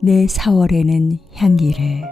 내 4월에는 향기를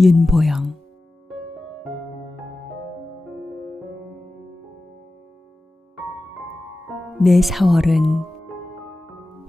윤보영 내 4월은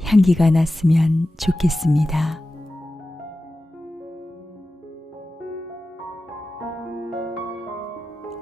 향기가 났으면 좋겠습니다.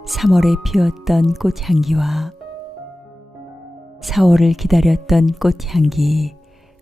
삼월에 피었던 꽃향기와 4월을 기다렸던 꽃향기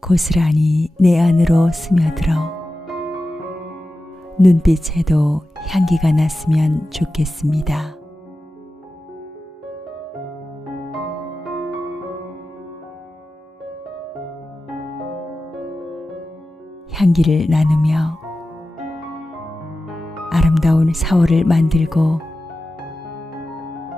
고스란히 내 안으로 스며들어 눈빛에도 향기가 났으면 좋겠습니다. 향기를 나누며 아름다운 4월을 만들고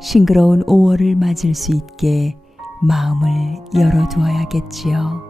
싱그러운 5월을 맞을 수 있게 마음을 열어두어야겠지요.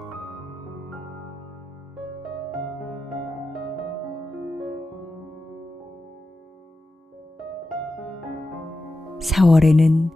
사월에는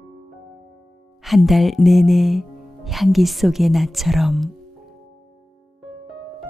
한 달 내내 향기 속의 나처럼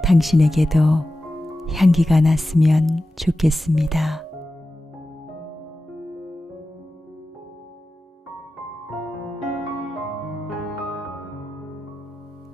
당신에게도 향기가 났으면 좋겠습니다.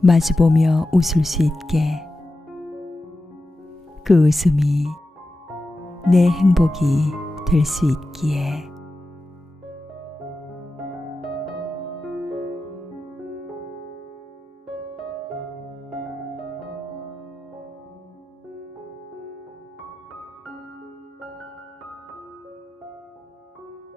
마주보며 웃을 수 있게 그 웃음이 내 행복이 될 수 있기에